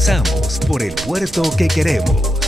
avanzamos por el puerto que queremos.